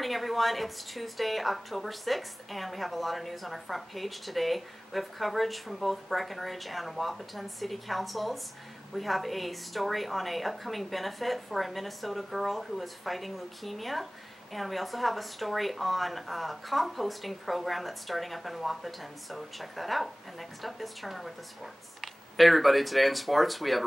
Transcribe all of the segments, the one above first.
morning, everyone. It's Tuesday, October 6th, and we have a lot of news on our front page today. We have coverage from both Breckenridge and Wahpeton City Councils. We have a story on a upcoming benefit for a Minnesota girl who is fighting leukemia. And we also have a story on a composting program that's starting up in Wahpeton, so check that out. And next up is Turner with the sports. Hey everybody, today in sports we have a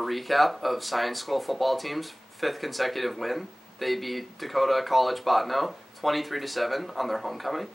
recap of Science School football team's fifth consecutive win. They beat Dakota College Bottineau 23 to 7 on their homecoming.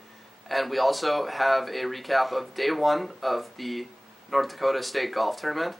And we also have a recap of day one of the North Dakota State Golf Tournament.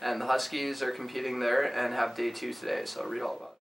And the Huskies are competing there and have day two today, so read all about it.